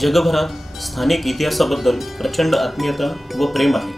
जगभरात स्थानिक इतिहासाबद्दल प्रचंड आत्मीयता व प्रेम आहे.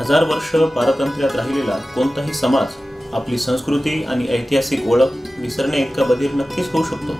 हजार वर्ष पारतंत्र्यात राहिलेला कोणताही समाज आपली संस्कृती आणि ऐतिहासिक ओळख विसरणे इतका बधीर नक्कीच होऊ शकतो.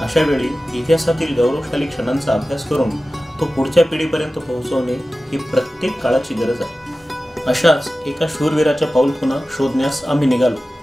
अशा वेळी इतिहासातील गौरवशाली क्षणांचा अभ्यास करून तो पुढच्या पिढीपर्यंत पोहोचवणे ही प्रत्येक काळाची गरज आहे. अशाच एका शूरवीराच्या पाऊलखुणा शोधण्यास आम्ही निघालो.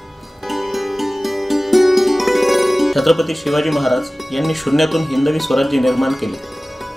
छत्रपती शिवाजी महाराज यांनी शून्यातून हिंदवी स्वराज्य निर्माण केले.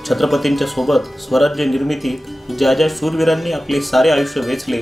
छत्रपतींच्या सोबत स्वराज्य निर्मितीत ज्या ज्या शूरवीरांनी आपले सारे आयुष्य वेचले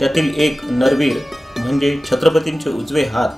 त्यातील एक नरवीर म्हणजे छत्रपतींचे उजवे हात.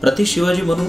प्रति शिवाजी म्हणून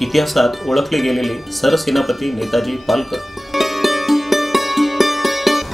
इतिहासात ओळखले गेलेले सरसेनापती नेताजी पालकर.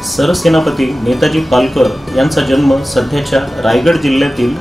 सरसेनापती नेताजी पालकर यांचा जन्म सध्याच्या रायगड जिल्ह्यातील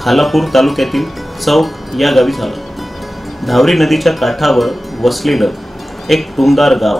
खालापूर तालुक्यातील चौक या गावी झाला. धावरी नदीच्या काठावर वसलेलं एक टुमदार गाव.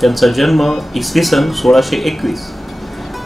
त्यांचा जन्म इसवी सन सोळाशे एकवीस.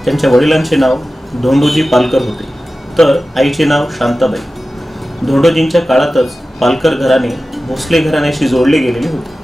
त्यांच्या वडिलांचे नाव धोंडोजी पालकर होते. तर आईचे नाव शांताबाई. धोंडोजींच्या काळातच पालकर घराणे भोसले घराण्याशी जोडले गेलेले होते.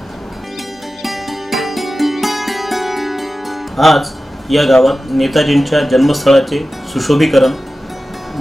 आज या गावात नेताजींच्या जन्मस्थळाचे सुशोभीकरण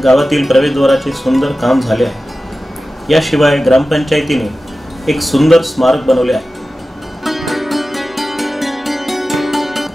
गावातील प्रवेशद्वाराचे सुंदर काम झाले आहे. याशिवाय ग्रामपंचायतीने एक सुंदर स्मारक बनवले आहे.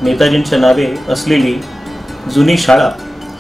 नेताजींच्या नावे असलेली जुनी शाळा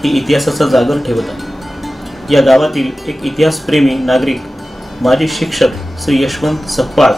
ही इतिहासाचा जागर ठेवत आहे. या गावातील एक इतिहासप्रेमी नागरिक माजी शिक्षक श्री यशवंत सप्पाळ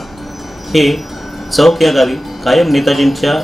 हे चौक या गावी कायम नेताजींच्या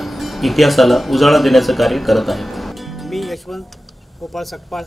इतिहासाला उजाळा देण्याचं कार्य करत आहे मी यशवंत गोपाळ सकपाळ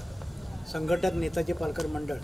संघटक नेताजी पालकर मंडळ.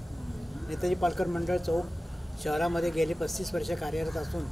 नेताजी पालकर मंडळ चौक शहरामध्ये गेले पस्तीस वर्ष कार्यरत असून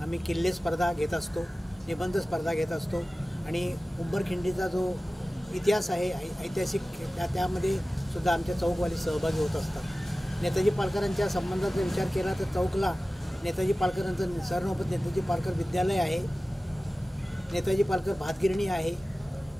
आम्ही किल्ले स्पर्धा घेत असतो निबंध स्पर्धा घेत असतो आणि उंबरखिंडीचा जो इतिहास आहे ऐ- ऐतिहासिक त्या त्यामध्ये सुद्धा आमच्या चौकवाले सहभागी होत असतात. नेताजी पालकरांच्या संबंधात जर विचार केला तर चौकला नेताजी पालकरांचं सरनोबत नेताजी पालकर विद्यालय आहे. नेताजी पालकर भातगिरणी आहे.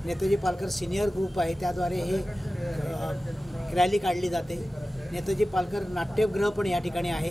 नेताजी पालकर सिनियर ग्रुप आहे. त्याद्वारे हे रॅली काढली जाते. नेताजी पालकर नाट्यगृह पण या ठिकाणी आहे.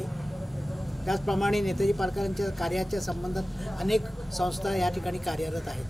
त्याचप्रमाणे नेताजी पालकरांच्या कार्याच्या संबंधात अनेक संस्था या ठिकाणी कार्यरत आहेत.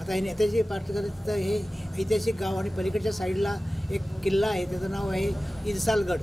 आता हे नेताजी पालकरांचं हे ऐतिहासिक गाव आणि पलीकडच्या साईडला एक किल्ला आहे त्याचं नाव आहे इरसालगड.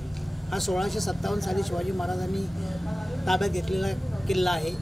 हा सोळाशे सत्तावन्न साली शिवाजी महाराजांनी ताब्यात घेतलेला किल्ला आहे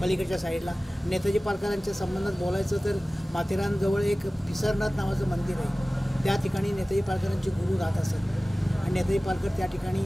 पलीकडच्या साईडला. नेताजी पालकरांच्या संबंधात बोलायचं तर माथेरानजवळ एक पिसरनाथ नावाचं मंदिर आहे. त्या ठिकाणी नेताजी पालकरांचे गुरु राहत असत. आणि नेताजी पालकर त्या ठिकाणी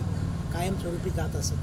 कायमस्वरूपी जात असत.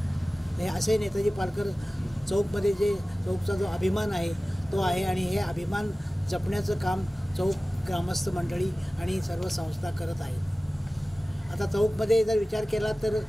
हे असे नेताजी पालकर चौकमध्ये जे चौकचा जो अभिमान आहे तो आहे आणि हे अभिमान जपण्याचं काम चौक ग्रामस्थ मंडळी आणि सर्व संस्था करत आहेत. आता चौकमध्ये जर विचार केला तर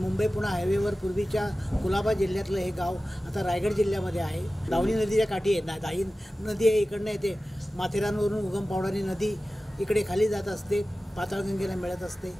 मुंबई पुणे हायवेवर पूर्वीच्या कुलाबा जिल्ह्यातलं हे गाव आता रायगड जिल्ह्यामध्ये आहे. दावणी नदीच्या काठी आहे. ना दाही नदी आहे इकडनं येते. माथेरानवरून उगम पावडानी नदी इकडे खाली जात असते पाताळगंगेला मिळत असते.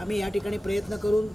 आम्ही या ठिकाणी प्रयत्न करून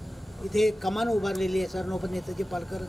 इथे कमान उभारलेली आहे सरनोपत नेताजी पालकर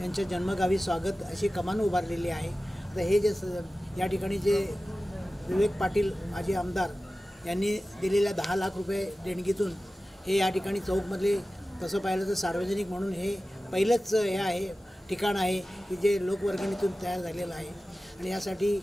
यांच्या जन्मगावी स्वागत अशी कमान उभारलेली आहे. तर हे जे स या ठिकाणी जे विवेक पाटील माजी आमदार यांनी दिलेल्या दहा लाख रुपये देणगीतून हे या ठिकाणी चौकमधले तसं पाहिलं तर सार्वजनिक म्हणून हे पहिलंच हे आहे ठिकाण आहे की जे लोकवर्गणीतून तयार झालेलं आहे. आणि यासाठी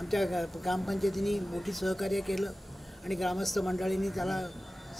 आमच्या ग्रामपंचायतीने मोठी सहकार्य केलं आणि ग्रामस्थ मंडळींनी त्याला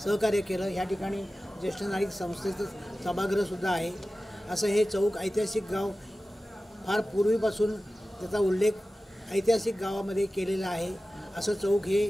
सहकार्य केलं. या ठिकाणी ज्येष्ठ नागरिक संस्थेचं सभागृहसुद्धा आहे. असं हे चौक ऐतिहासिक गाव फार पूर्वीपासून त्याचा उल्लेख ऐतिहासिक गावामध्ये केलेला आहे. असं चौक हे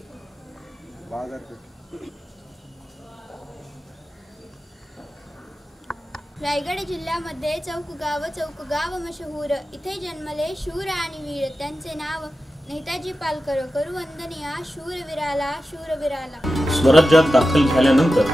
रायगड जिल्ह्यामध्ये चौकगाव चौकगाव मशहूर. इथे जन्मले शूर आणि वीर. त्यांचे नाव नेताजी पालकर करू वंदनीया शूरवीराला शूरवीराला. स्वराज्यात दाखल झाल्यानंतर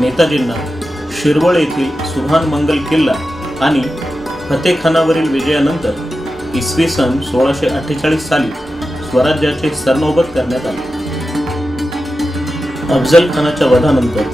नेताजींना शिरवळ येथील सुभान मंगल किल्ला आणि फतेखानावरील विजयानंतर इसवी सन सोळाशे अठ्ठेचाळीस साली स्वराज्याचे सरनोबत करण्यात आले. अफजल खानाच्या वधानंतर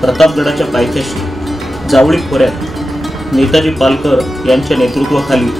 प्रतापगडाच्या पायथ्याशी जावळी खोऱ्यात नेताजी पालकर यांच्या नेतृत्वाखाली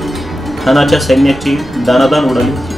खानाच्या सैन्याची दानादान उडाली होती.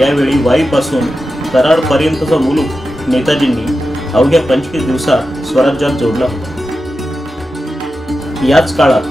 यावेळी वाईपासून कराडपर्यंतचा मुलूक नेताजींनी अवघ्या पंचवीस दिवसात स्वराज्यात जोडला. होता याच काळात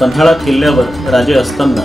पन्हाळा किल्ल्यावर राजे असताना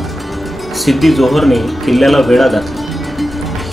सिद्धी जोहरने किल्ल्याला वेढा घातला.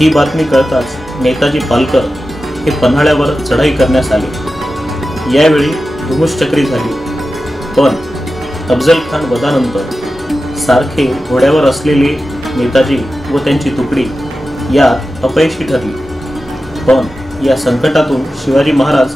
ही बातमी कळताच नेताजी पालकर हे पन्हाळ्यावर चढाई करण्यास आले. यावेळी धुमुसचक्री झाली. पण अफजल खान वधानंतर सारखे घोड्यावर असलेले नेताजी व त्यांची तुकडी यात अपयशी ठरली. पण या संकटातून शिवाजी महाराज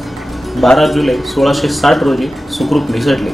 बारा जुलै सोळाशे साठ रोजी सुखरूप निसटले.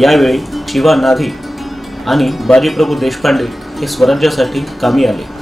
यावेळी शिवा नाधी आणि बाजीप्रभू देशपांडे हे स्वराज्यासाठी कामी आले.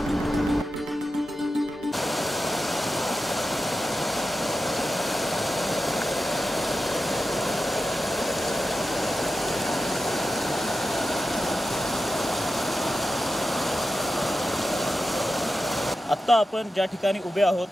आत्ता आपण ज्या ठिकाणी उभे आहोत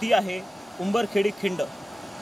ती आहे उंबरखेडी खिंड.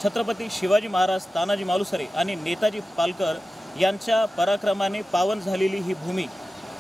छत्रपती शिवाजी महाराज तानाजी मालुसरे आणि नेताजी पालकर यांच्या पराक्रमाने पावन झालेली ही भूमी.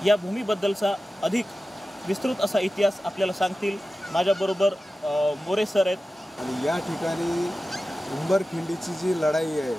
या भूमीबद्दलचा अधिक विस्तृत असा इतिहास आपल्याला सांगतील. माझ्याबरोबर मोरे सर आहेत. आणि या ठिकाणी उंबरखिंडीची जी लढाई आहे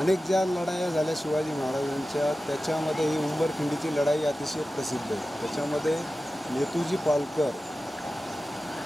अनेक ज्या लढाया झाल्या शिवाजी महाराजांच्या त्याच्यामध्ये ही उंबरखिंडीची लढाई अतिशय प्रसिद्ध आहे. त्याच्यामध्ये नेतूजी पालकर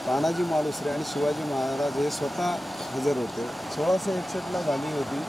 तानाजी मालुसरे आणि शिवाजी महाराज हे स्वतः हजर होते. सोळाशे एकसष्टला झाली होती.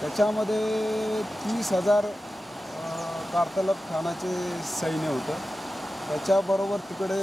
त्याच्यामध्ये तीस हजार कार्तलब कारतलब खानाचे सैन्य होतं. त्याच्याबरोबर तिकडे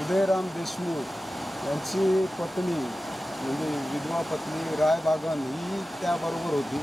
उदयराम देशमुख यांची पत्नी म्हणजे विधवा पत्नी राय बागन ही त्याबरोबर होती.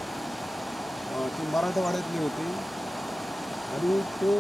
ती मराठवाड्यातली होती. आणि ते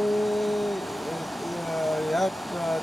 या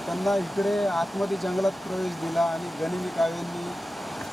त्यांना इकडे आतमध्ये जंगलात प्रवेश दिला आणि गनिमी काव्यांनी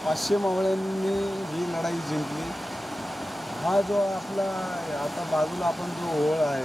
पाचशे मावळ्यांनी ही लढाई जिंकली. हा जो आपला आता बाजूला आपण जो ओळ आहे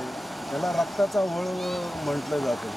त्याला रक्ताचा ओळ म्हटलं जातं.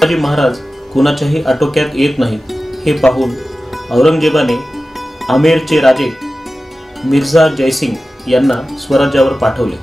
शिवाजी महाराज कुणाच्याही आटोक्यात येत नाहीत हे पाहून औरंगजेबाने आमेरचे राजे मिर्झा जयसिंग यांना स्वराज्यावर पाठवले.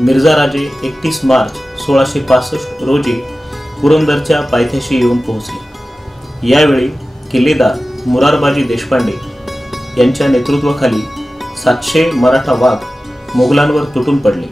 मिर्झा राजे एकतीस मार्च सोळाशे पासष्ट रोजी पुरंदरच्या पायथ्याशी येऊन पोहोचले. यावेळी किल्लेदार मुरारबाजी देशपांडे यांच्या नेतृत्वाखाली सातशे मराठा वाघ मोगलांवर तुटून पडले.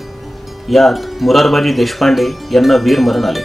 यात मुरारबाजी देशपांडे यांना वीरमरण आले.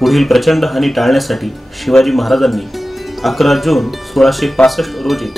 पुढील प्रचंड हानी टाळण्यासाठी शिवाजी महाराजांनी अकरा जून सोळाशे पासष्ट रोजी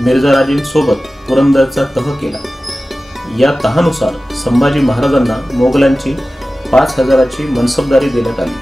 मिर्जाराजेंसोबत पुरंदरचा तह केला. या तहानुसार संभाजी महाराजांना मोगलांची पाच हजाराची मनसबदारी देण्यात आली.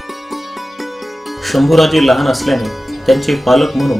शंभूराजे लहान असल्याने त्यांचे पालक म्हणून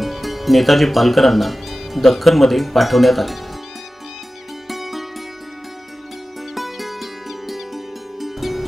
नेताजी पालकरांना दख्खनमध्ये पाठवण्यात आले.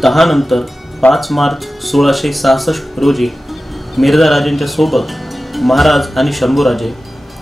तहानंतर पाच मार्च सोळाशे सहासष्ट रोजी मिर्झा राजेंच्या सोबत महाराज आणि शंभूराजे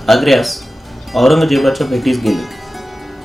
आग्र्यास औरंगजेबाच्या भेटीस गेले.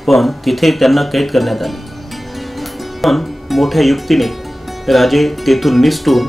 पण तिथे त्यांना कैद करण्यात आले. पण मोठ्या युक्तीने राजे तेथून निसटून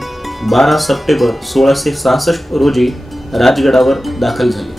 बारा सप्टेंबर सोळाशे सहासष्ट रोजी राजगडावर दाखल झाले.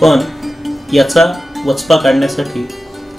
पण याचा वचपा काढण्यासाठी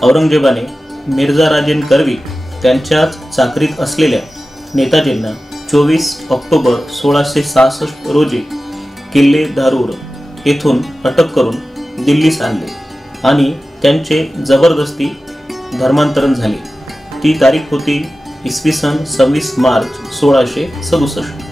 औरंगजेबाने मिर्झा राजेंकरवी त्यांच्याच चाकरीत असलेल्या नेताजींना चोवीस ऑक्टोबर सोळाशे सहासष्ट रोजी किल्ले दारूर येथून अटक करून दिल्लीस आणले आणि त्यांचे जबरदस्ती धर्मांतरण झाले. ती तारीख होती इसवी सन सव्वीस मार्च सोळाशे सदुसष्ट.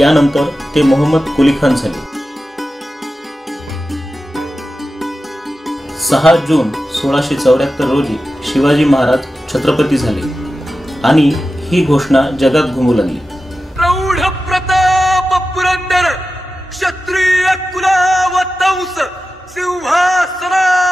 यानंतर ते मोहम्मद कुली खान झाले. सहा जून सोळाशे चौऱ्याहत्तर रोजी शिवाजी महाराज छत्रपती झाले. आणि ही घोषणा जगात घुमू लागली. प्रौढ प्रताप पुरंदर क्षत्रिय कुलावतंस सिंहासनाधीश्वर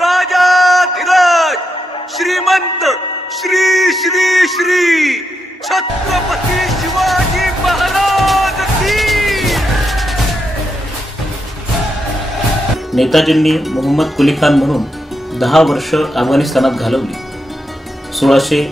राजाधिराज श्रीमंत श्री श्री श्री छत्रपती शिवाजी महाराज की नेताजींनी मोहम्मद कुली खान म्हणून दहा वर्ष अफगाणिस्तानात घालवली. सोळाशे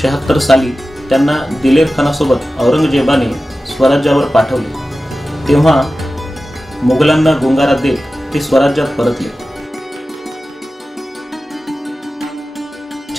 शहात्तर साली त्यांना दिलेर खानासोबत औरंगजेबाने स्वराज्यावर पाठवले. तेव्हा मुघलांना गुंगारा देत ते स्वराज्यात परतले.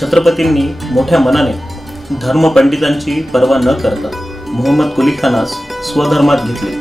छत्रपतींनी मोठ्या मनाने धर्मपंडितांची पर्वा न करता मोहम्मद कुली खानास स्वधर्मात घेतले.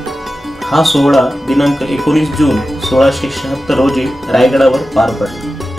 हा सोहळा दिनांक एकोणीस जून सोळाशे शहात्तर रोजी रायगडावर पार पडला.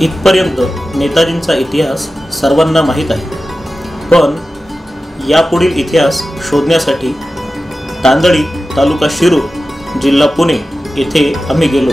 इथपर्यंत नेताजींचा इतिहास सर्वांना माहीत आहे. पण यापुढील इतिहास शोधण्यासाठी तांदळी तालुका शिरूर जिल्हा पुणे येथे आम्ही गेलो.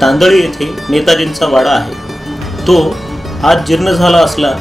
तांदळी येथे नेताजींचा वाडा आहे. तो आज जीर्ण झाला असला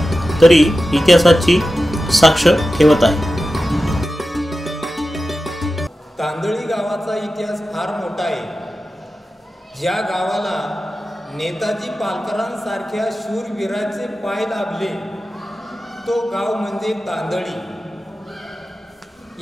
तरी इतिहासाची साक्ष ठेवत आहे. तांदळी गावाचा इतिहास फार मोठा आहे. ज्या गावाला नेताजी पालकरांसारख्या शूरवीराचे पाय दाबले. तो गाव म्हणजे तांदळी.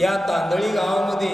या तांदळी गावामध्ये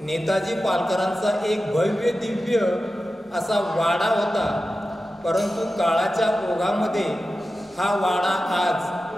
नेताजी पालकरांचा एक भव्य दिव्य असा वाडा होता. परंतु काळाच्या ओघामध्ये हा वाडा आज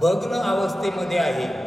भग्न अवस्थेमध्ये आहे.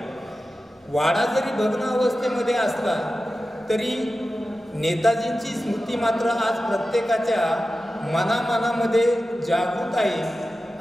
वाडा जरी भग्न अवस्थेमध्ये असला तरी नेताजींची स्मृती मात्र आज प्रत्येकाच्या मनामनामध्ये जागृत आहे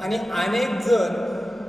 आणि अनेक जण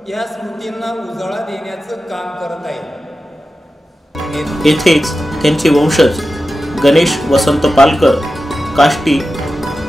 या स्मृतींना उजाळा देण्याचं काम करत आहे येथेच त्यांचे वंशज गणेश वसंत पालकर काष्टी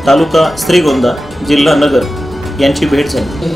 तालुका श्रीगोंदा जिल्हा नगर यांची भेट झाली.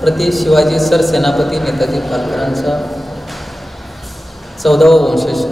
प्रति शिवाजी सरसेनापती नेताजी पालकरांचा चौदावा वंशज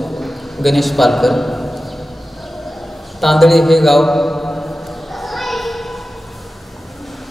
गणेश पालकर. तांदळे हे गाव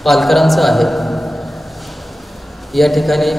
पालकरांचं आहे. या ठिकाणी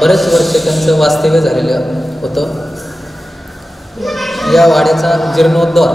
बरेच वर्ष त्यांचं वास्तव्य झालेलं होतं. या वाड्याचा जीर्णोद्धार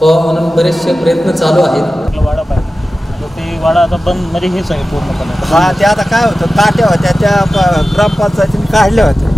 व्हावा म्हणून बरेचसे प्रयत्न चालू आहेत. वाडा पाहिजे ते वाडा आता बंद हेच आहे पूर्णपणे. हा ते आता काय होतं? ताट्या होत्या त्या प- ग्रामपंचायतीने काढल्या होत्या.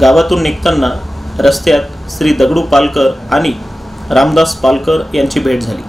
गावातून निघताना रस्त्यात श्री दगडू पालकर आणि रामदास पालकर यांची भेट झाली.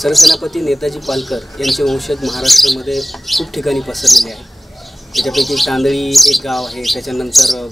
सरसेनापती नेताजी पालकर यांचे वंशज महाराष्ट्रामध्ये खूप ठिकाणी पसरलेले आहेत. त्याच्यापैकी तांदळी एक गाव आहे त्याच्यानंतर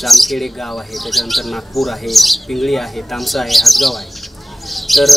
जामखेड एक गाव आहे त्याच्यानंतर नागपूर आहे पिंगळी आहे तामसा आहे हातगाव आहे. तर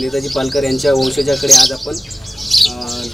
नेताजी पालकर यांच्या वंशजाकडे आज आपण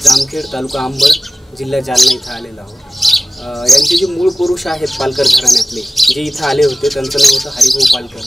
जामखेड तालुका आंबळ जिल्हा जालना इथं आलेलो आहोत. यांचे जे मूळ पुरुष आहेत पालकर घराण्यातले जे इथं आले होते त्यांचं नाव होतं हरिभाऊ पालकर.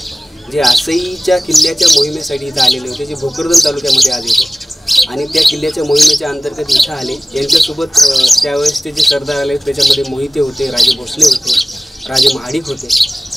जे आसईच्या किल्ल्याच्या मोहिमेसाठी इथं आलेले होते जे भोकरदन तालुक्यामध्ये आज येतो. आणि त्या किल्ल्याच्या मोहिमेच्या अंतर्गत इथं आले. यांच्यासोबत त्यावेळेस ते जे सरदार आले त्याच्यामध्ये मोहिते होते राजे भोसले होते राजे महाडिक होते.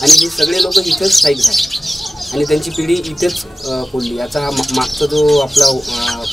आणि हे सगळे लोक इथंच स्थायिक झाले. आणि त्यांची पिढी इथेच अ, याचा हा मा- मागचा जो आपला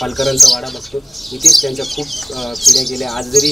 पालकरांचा वाडा बघतो इथेच त्यांच्या खूप पिढ्या गेल्या. आज जरी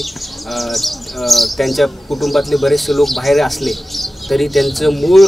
त्यांच्या कुटुंबातले बरेचसे लोक बाहेर असले तरी त्यांचं मूळ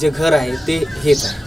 जे घर आहे ते हेच आहे.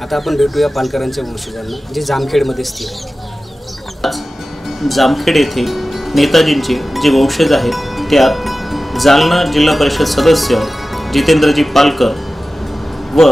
आता आपण भेटूया पालकरांच्या वंशजांना जे जामखेडमध्ये स्थित आहे आज जामखेड येथे नेताजींचे जे वंशज आहेत त्यात जालना जिल्हा परिषद सदस्य जितेंद्रजी पालकर व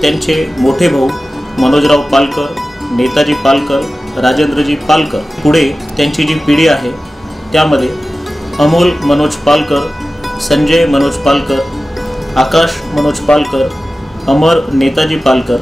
त्यांचे मोठे भाऊ मनोजराव पालकर नेताजी पालकर राजेंद्रजी पालकर. पुढे त्यांची जी पिढी आहे त्यामध्ये अमोल मनोज पालकर संजय मनोज पालकर आकाश मनोज पालकर अमर नेताजी पालकर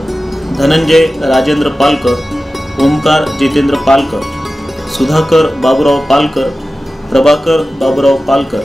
धनंजय राजेंद्र पालकर ओमकार जितेंद्र पालकर सुधाकर बाबुराव पालकर प्रभाकर बाबुराव पालकर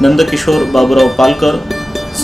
नंदकिशोर बाबुराव पालकर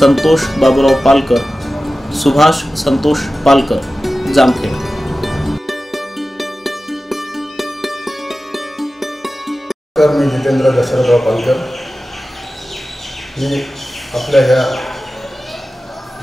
संतोष बाबुराव पालकर सुभाष संतोष पालकर जामखेड. मी जितेंद्र दशरथराव पालकर. मी आपल्या ह्या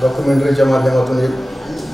डॉक्युमेंटरीच्या माध्यमातून एक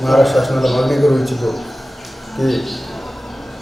महाराष्ट्र शासनाला मागणी करू इच्छितो की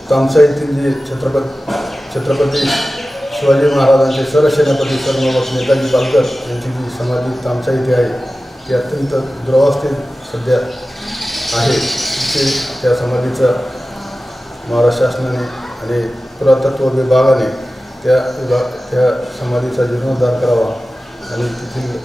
तामसा येथील जे छत्रपती छत्रपती शिवाजी महाराजांचे सरसेनापती सरमोबत नेताजी पालकर यांची जी समाधी तामसा इथे आहे ती अत्यंत दुरावस्थेत सध्या आहे. ते त्या समाधीचा महाराष्ट्र शासनाने आणि पुरातत्व विभागाने त्या विभाग त्या समाधीचा जीर्णोद्धार करावा आणि तिथील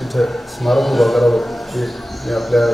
तिथं स्मारक उभा करावं हे मी आपल्या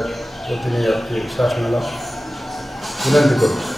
वतीने आपली शासनाला विनंती करतो.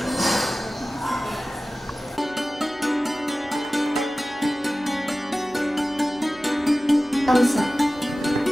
तमसा.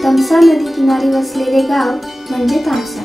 तामसा नदी किनारी वसलेले गाव म्हणजे तामसा.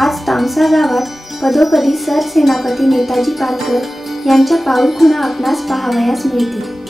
आज तामसा गावात पदोपदी सरसेनापती नेताजी पालकर यांच्या पाऊलखुणा आपणास पाहावयास मिळतील.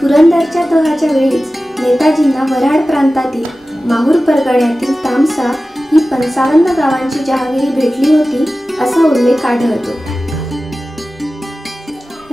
पुरंदरच्या तहाच्या वेळीच नेताजींना वराड प्रांतातील माहूर परगण्यातील तामसा ही पंचावन्न गावांची जहागिरी भेटली होती असा उल्लेख आढळतो.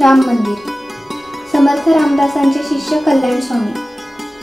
राम मंदिर. समर्थ रामदासांचे शिष्य कल्याण स्वामी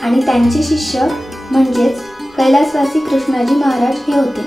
आणि त्यांचे शिष्य म्हणजेच कैलासवासी कृष्णाजी महाराज हे होते.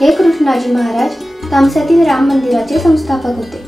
हे कृष्णाजी महाराज तामसातील राम मंदिराचे संस्थापक होते.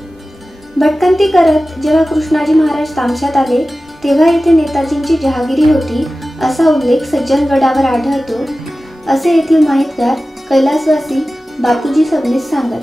भटकंती करत जेव्हा कृष्णाजी महाराज तामशात आले तेव्हा येथे नेताजींची जहागिरी होती असा उल्लेख सज्जनगडावर आढळतो असे येथील माहितगार कैलासवासी बापूजी सबनीस सांगत.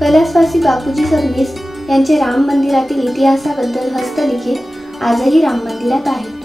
कैलासवासी बापूजी सबनीस यांचे राम मंदिरातील इतिहासाबद्दल हस्तलिखित आजही राम मंदिरात आहे.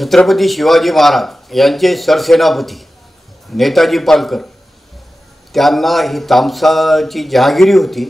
छत्रपती शिवाजी महाराज यांचे सरसेनापती नेताजी पालकर. त्यांना ही तामसाची जहागिरी होती.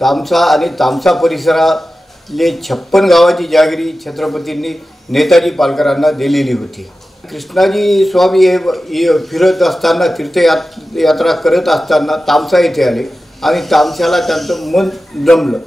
तामसा आणि तामसा परिसरातले छप्पन गावाची जहागिरी छत्रपतींनी नेताजी पालकरांना दिलेली होती. कृष्णाजी स्वामी हे फिरत असताना तीर्थयात यात्रा करत असताना तामसा येथे आले आणि तामसाला त्यांचं मन जमलं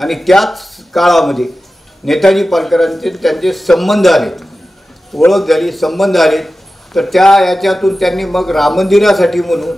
आणि त्याच काळामध्ये नेताजी पालकरांचे त्यांचे संबंध आले. ओळख झाली संबंध आले तर त्या याच्यातून त्यांनी मग राम मंदिरासाठी म्हणून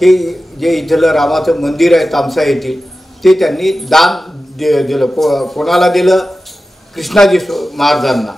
हे जे इथलं रामाचं मंदिर आहे तामसा येथील ते त्यांनी दान दे दिलं. को कोणाला दिलं? कृष्णाजी महाराजांना.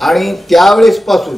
आणि त्यावेळेसपासून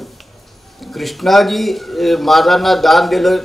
कृष्णाजी महाराजांना दान दिलं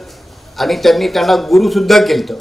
आणि त्यांनी त्यांना गुरुसुद्धा केलं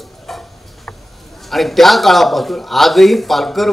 आणि त्या काळापासून आजही पालकर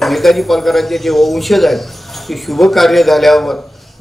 नेताजी पालकरांचे जे वंशज आहेत शुभ कार्य झाल्यावर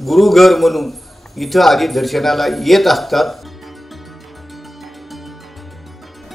गुरुघर म्हणून इथं आधी दर्शनाला येत असतात.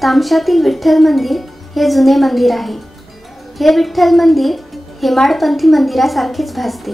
तामशातील विठ्ठल मंदिर हे जुने मंदिर आहे. हे विठ्ठल मंदिर हेमाडपंथी मंदिरासारखेच भासते.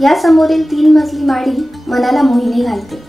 या समोरील तीन मजली माडी मनाला मोहिनी घालते.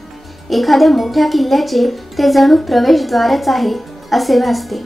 एखाद्या मोठ्या किल्ल्याचे ते जणू प्रवेशद्वारच आहे असे भासते.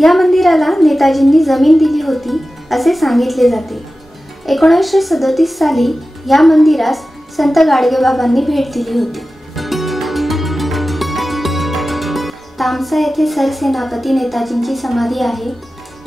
या मंदिराला नेताजींनी जमीन दिली होती असे सांगितले जाते. एकोणीसशे सदतीस साली या मंदिरास संत गाडगेबाबांनी भेट दिली होती. तामसा येथे सरसेनापती नेताजींची समाधी आहे.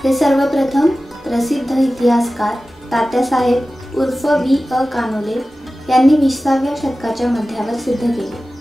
हे सर्वप्रथम प्रसिद्ध इतिहासकार तात्यासाहेब उर्फ व्ही. अ. कानोले यांनी विसाव्या शतकाच्या मध्यावर सिद्ध केले.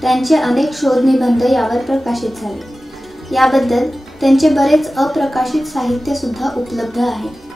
त्यांचे अनेक शोधनिबंध यावर प्रकाशित झाले. याबद्दल त्यांचे बरेच अप्रकाशित साहित्य सुद्धा उपलब्ध आहे.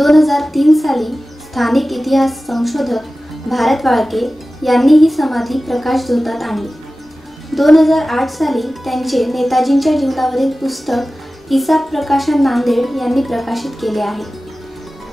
दोन हजार तीन साली स्थानिक इतिहास संशोधक भारत वाळके यांनी ही समाधी प्रकाश धोतात आणली. दोन हजार आठ साली त्यांचे नेताजींच्या जीवनावरील पुस्तक इसाप प्रकाशन नांदेड यांनी प्रकाशित केले आहे.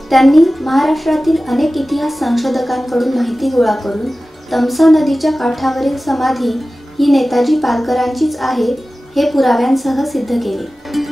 त्यांनी महाराष्ट्रातील अनेक इतिहास संशोधकांकडून माहिती गोळा करून तमसा नदीच्या काठावरील समाधी ही नेताजी पालकरांचीच आहे हे पुराव्यांसह सिद्ध केले.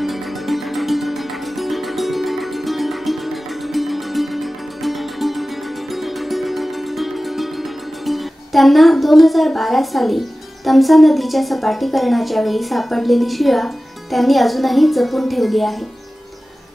त्यांना दोन हजार बारा साली तमसा नदीच्या सपाटीकरणाच्या वेळी सापडलेली शिळा त्यांनी अजूनही जपून ठेवली आहे.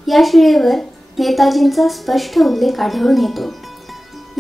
या शिळेवर नेताजींचा स्पष्ट उल्लेख आढळून येतो.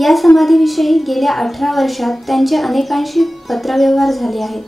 या समाधीविषयी गेल्या अठरा वर्षात त्यांचे अनेकांशी पत्रव्यवहार झाले आहेत.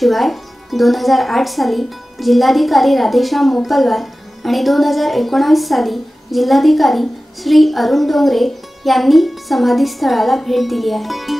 शिवाय दोन हजार आठ साली जिल्हाधिकारी राधेश्याम मोपलवार आणि दोन हजार एकोणावीस साली जिल्हाधिकारी श्री अरुण डोंगरे यांनी समाधीस्थळाला भेट दिली आहे.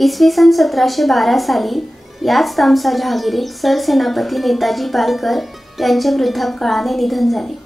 इसवी सन सतराशे बारा साली याच तामसा जहागिरीत सरसेनापती नेताजी पालकर यांचे वृद्धापकाळाने निधन झाले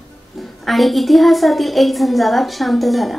आणि इतिहासातील एक झंझावात शांत झाला.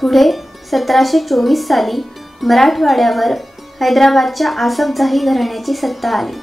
पुढे सतराशे चोवीस साली मराठवाड्यावर हैदराबादच्या आसफजाही घराण्याची सत्ता आली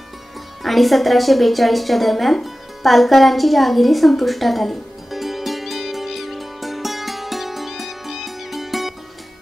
आणि सतराशे बेचाळीसच्या दरम्यान पालकरांची जहागिरी संपुष्टात आली.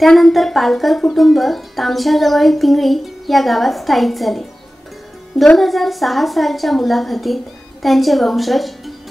त्यानंतर पालकर कुटुंब तामशाजवळील पिंगळी या गावात स्थायिक झाले. दोन हजार सहा सालच्या मुलाखतीत त्यांचे वंशज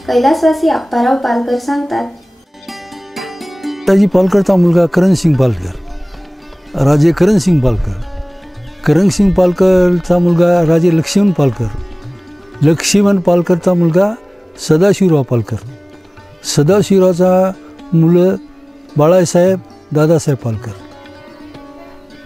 कैलासवासी आप्पाराव पालकर सांगतात. ताजी पालकरचा मुलगा करणसिंग पालकर राजे करणसिंग पालकर करणसिंग पालकरचा मुलगा राजे लक्ष्मण पालकर लक्ष्मण पालकरचा मुलगा सदाशिवराव पालकर सदाशिवरावचा मुलं बाळासाहेब दादासाहेब पालकर.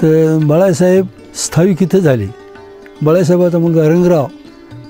तर बाळासाहेब स्थायिक इथं झाले. बाळासाहेबाचा मुलगा रंगराव.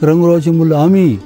रंगरावची मुलं आम्ही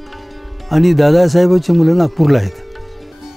आणि दादासाहेबाची मुलं नागपूरला आहेत.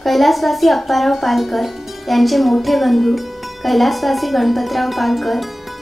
कैलासवासी अप्पाराव पालकर यांचे मोठे बंधू कैलासवासी गणपतराव पालकर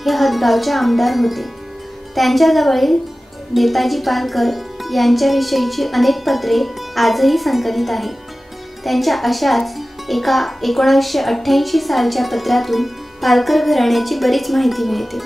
हे हदगावचे आमदार होते. त्यांच्याजवळील नेताजी पालकर यांच्याविषयीची अनेक पत्रे आजही संकलित आहेत. त्यांच्या अशाच एका एकोणीसशे अठ्ठ्याऐंशी सालच्या पत्रातून पालकर घराण्याची बरीच माहिती मिळते.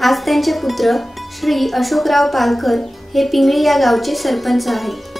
आज त्यांचे पुत्र श्री अशोकराव पालकर हे पिंगळी या गावचे सरपंच आहेत.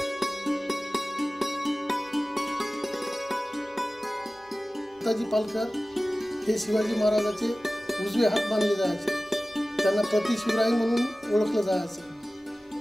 नेताजी पालकर हे शिवाजी महाराजाचे उजवे हात मानले जायचे. त्यांना प्रति शिवराई म्हणून ओळखलं जायचं.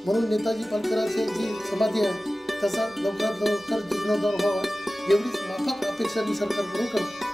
म्हणून नेताजी पालकराचे जी समाधी आहे त्याचा लवकरात लवकर जीर्णोद्धार व्हावा एवढीच माफक अपेक्षा मी सरकारकडून करतो.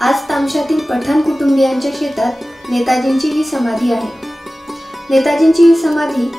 आज तामशातील पठाण कुटुंबियांच्या शेतात नेताजींची ही समाधी आहे. नेताजींची ही समाधी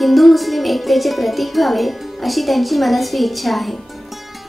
हिंदू मुस्लिम एकतेचे प्रतीक व्हावे अशी त्यांची मनस्वी इच्छा आहे.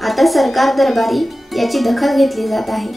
आता सरकार दरबारी याची दखल घेतली जात आहे.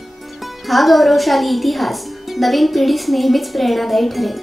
हा गौरवशाली इतिहास नवीन पिढीस नेहमीच प्रेरणादायी ठरेल.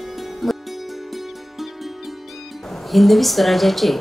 हिंदवी स्वराज्याचे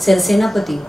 सरसेनापती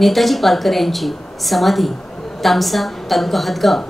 नेताजी पालकर यांची समाधी तामसा तालुका हदगाव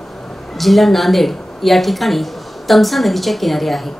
जिल्हा नांदेड या ठिकाणी तमसा नदीच्या किनारी आहे.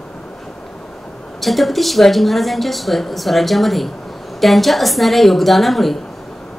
छत्रपती शिवाजी महाराजांच्या स्व स्वराज्यामध्ये त्यांच्या असणाऱ्या योगदानामुळे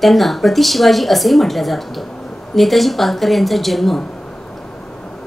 त्यांना प्रति शिवाजी असेही म्हटलं जात होतं. नेताजी पालकर यांचा जन्म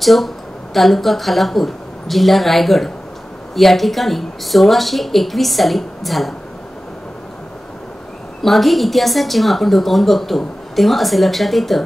चौक तालुका खालापूर जिल्हा रायगड या ठिकाणी सोळाशे एकवीस साली झाला. मागे इतिहासात जेव्हा आपण डोकावून बघतो तेव्हा असं लक्षात येतं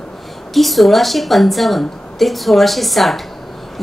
की सोळाशे पंचावन्न ते सोळाशे साठ.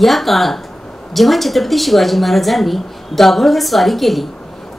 या काळात जेव्हा छत्रपती शिवाजी महाराजांनी दाभोळवर स्वारी केली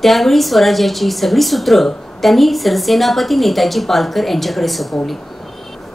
त्यावेळी स्वराज्याची सगळी सूत्र त्यांनी सरसेनापती नेताजी पालकर यांच्याकडे सोपवली.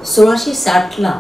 सोळाशे साठला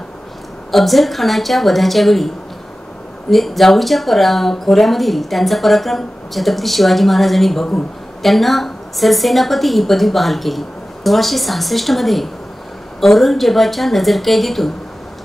अफजल खानाच्या वधाच्या वेळी ने जावळीच्या परा खोऱ्यामधील त्यांचा पराक्रम छत्रपती शिवाजी महाराजांनी बघून त्यांना सरसेनापती ही पदवी बहाल केली. सोळाशे सहासष्टमध्ये औरंगजेबाच्या नजरकैदीतून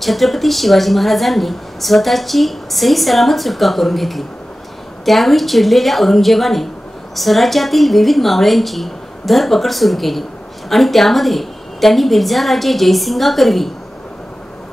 छत्रपती शिवाजी महाराजांनी स्वतःची सही सलामत सुटका करून घेतली. त्यावेळी चिडलेल्या औरंगजेबाने स्वराज्यातील विविध मावळ्यांची धरपकड सुरू केली आणि त्यामध्ये त्यांनी मिर्झा राजे जयसिंगा करवी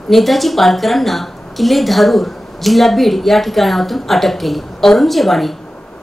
नेताजी पालकरांना किल्ले धारूर जिल्हा बीड या ठिकाणातून अटक केली. औरंगजेबाने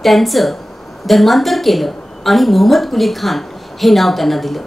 त्यांचं धर्मांतर केलं आणि मोहम्मद कुली खान हे नाव त्यांना दिलं.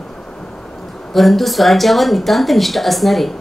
परंतु स्वराज्यावर नितांत निष्ठ असणारे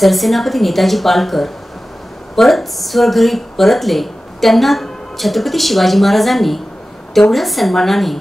सरसेनापती नेताजी पालकर परत स्वघरी परतले त्यांना छत्रपती शिवाजी महाराजांनी तेवढ्याच सन्मानाने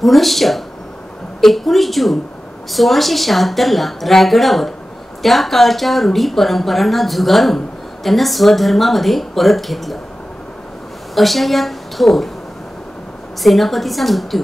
पुनश्च एकोणीस जून सोळाशे शहात्तरला रायगडावर त्या काळच्या रूढी परंपरांना झुगारून त्यांना स्वधर्मामध्ये परत घेतलं. अशा या थोर सेनापतीचा मृत्यू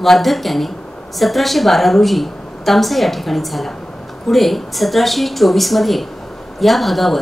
वार्धक्याने सतराशे बारा रोजी तामसा या ठिकाणी झाला. पुढे सतराशे चोवीसमध्ये या भागावर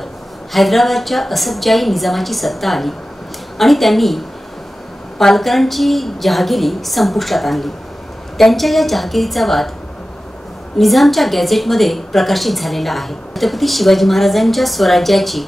हैदराबादच्या असफजाई निजामाची सत्ता आली आणि त्यांनी पालकरांची जहागिरी संपुष्टात आणली. त्यांच्या या जहागिरीचा वाद निजामच्या गॅझेटमध्ये प्रकाशित झालेला आहे. छत्रपती शिवाजी महाराजांच्या स्वराज्याची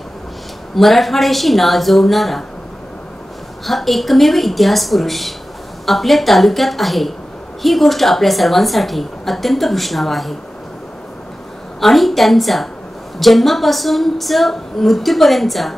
मराठवाड्याशी ना जोडणारा हा एकमेव इतिहास पुरुष आपल्या तालुक्यात आहे ही गोष्ट आपल्या सर्वांसाठी अत्यंत भूषणावा आहे. आणि त्यांचा जन्मापासूनचं मृत्यूपर्यंतचा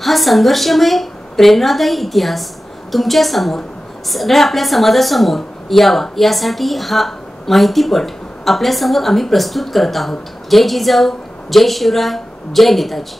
हा संघर्षमय प्रेरणादायी इतिहास तुमच्यासमोर सगळ्या आपल्या समाजासमोर यावा यासाठी हा माहितीपट आपल्यासमोर आम्ही प्रस्तुत करत आहोत. जय जिजाऊ जय शिवराय जय नेताजी.